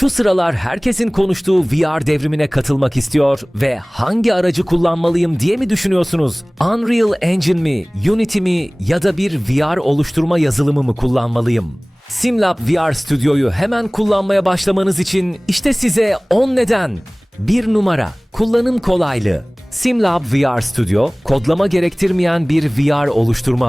Şu sıralar herkesin konuştuğu VR devrimine katılmak istiyor ve hangi aracı kullanmalıyım diye mi düşünüyorsunuz? Unreal Engine mi, Unity mi ya da bir VR oluşturma yazılımı mı kullanmalıyım? SimLab VR Studio'yu hemen kullanmaya başlamanız için işte size 10 neden. 1 numara Kullanım kolaylığı SimLab VR Studio, kodlama gerektirmeyen bir VR oluşturma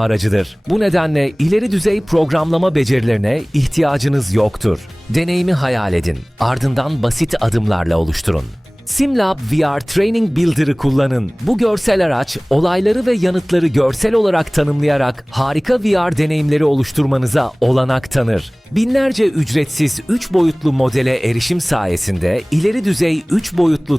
aracıdır. Bu nedenle ileri düzey programlama becerilerine ihtiyacınız yoktur. Deneyimi hayal edin, ardından basit adımlarla oluşturun. SimLab VR Training Builder'ı kullanın. Bu görsel araç, olayları ve yanıtları görsel olarak tanımlayarak harika VR deneyimleri oluşturmanıza olanak tanır. Binlerce ücretsiz 3 boyutlu modele erişim sayesinde ileri düzey 3 boyutlu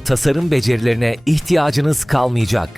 tasarım becerilerine ihtiyacınız kalmayacak.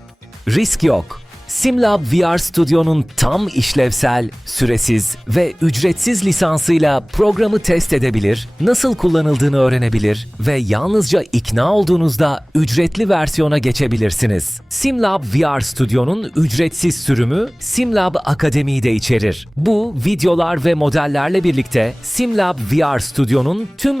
Risk yok. SimLab VR Studio'nun tam işlevsel, süresiz ve ücretsiz lisansıyla programı test edebilir, nasıl kullanıldığını öğrenebilir ve yalnızca ikna olduğunuzda ücretli versiyona geçebilirsiniz. SimLab VR Studio'nun ücretsiz sürümü SimLab Akademi'yi de içerir. Bu videolar ve modellerle birlikte SimLab VR Studio'nun tüm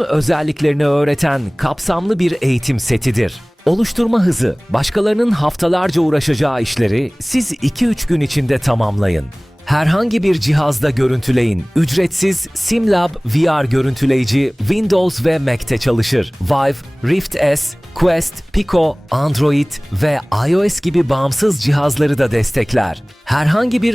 özelliklerini öğreten kapsamlı bir eğitim setidir. Oluşturma hızı, başkalarının haftalarca uğraşacağı işleri siz 2-3 gün içinde tamamlayın. Herhangi bir cihazda görüntüleyin. Ücretsiz SimLab VR görüntüleyici Windows ve Mac'te çalışır. Vive, Rift S, Quest, Pico, Android ve iOS gibi bağımsız cihazları da destekler. Herhangi bir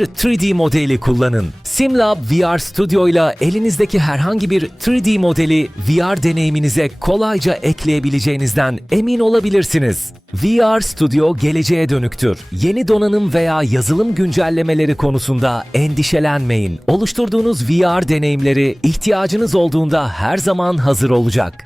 3D modeli kullanın. SimLab VR Studio ile elinizdeki herhangi bir 3D modeli VR deneyiminize kolayca ekleyebileceğinizden emin olabilirsiniz. VR Studio geleceğe dönüktür. Yeni donanım veya yazılım güncellemeleri konusunda endişelenmeyin. Oluşturduğunuz VR deneyimleri ihtiyacınız olduğunda her zaman hazır olacak.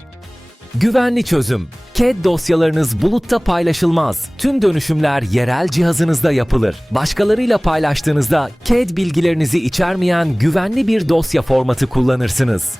Güvenli çözüm. CAD dosyalarınız bulutta paylaşılmaz. Tüm dönüşümler yerel cihazınızda yapılır. Başkalarıyla paylaştığınızda CAD bilgilerinizi içermeyen güvenli bir dosya formatı kullanırsınız.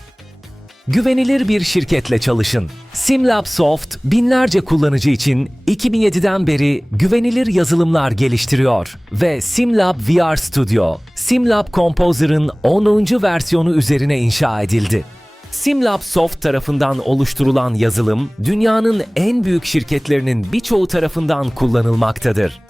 Güvenilir bir şirketle çalışın. SimLab Soft binlerce kullanıcı için 2007'den beri güvenilir yazılımlar geliştiriyor ve SimLab VR Studio, SimLab Composer'ın 10. versiyonu üzerine inşa edildi. SimLab Soft tarafından oluşturulan yazılım, dünyanın en büyük şirketlerinin birçoğu tarafından kullanılmaktadır.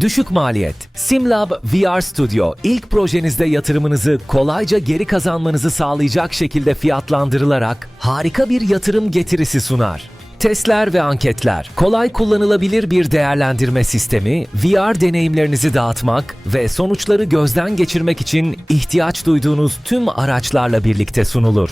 Düşük maliyet. SimLab VR Studio ilk projenizde yatırımınızı kolayca geri kazanmanızı sağlayacak şekilde fiyatlandırılarak harika bir yatırım getirisi sunar. Testler ve anketler, kolay kullanılabilir bir değerlendirme sistemi, VR deneyimlerinizi dağıtmak ve sonuçları gözden geçirmek için ihtiyaç duyduğunuz tüm araçlarla birlikte sunulur.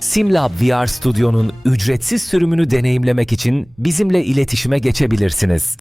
SimLab VR Studio'nun ücretsiz sürümünü deneyimlemek için bizimle iletişime geçebilirsiniz.